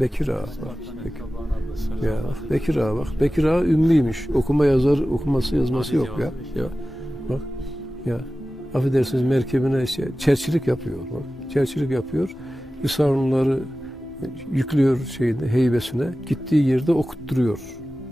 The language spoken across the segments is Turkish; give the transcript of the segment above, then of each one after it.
Bekir Ağa bak. Bekir. Ya bak, Bekir Ağa bak. Bekir Ağa ünlüymüş. Okuma yazar, okuması yazması yok ya. Ya bak ya. Affedersiniz merkebine şey, çerçilik yapıyor. Bak. Çerçilik yapıyor. Hisarlıları yüklüyor şeyde heybesine. Gittiği yerde okutturuyor.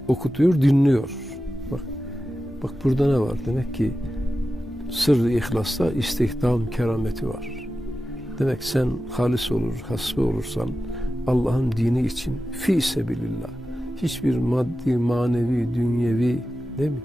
Okutuyor, dinliyor. Bak. Bak burada ne var? Demek ki sırrı ihlasta istihdam kerameti var. Demek sen halis olur, hasbi olursan Allah'ın dini için fi sebilillah hiçbir maddi, manevi, dünyevi değil mi?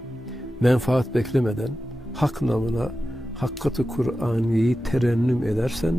menfaat beklemeden hak namına hakkatı Kur'aniyeyi terennüm edersen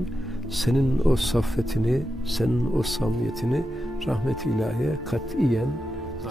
senin o saffetini, senin o samiyetini rahmet ilahiye katiyen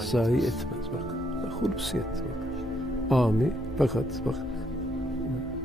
zayi etmez. Bak, bak hulusiyet bak. Ami fakat bak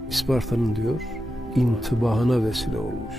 İsparta'nın diyor intibahına vesile olmuş.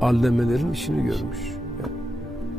Allemelerin işini görmüş.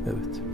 Evet.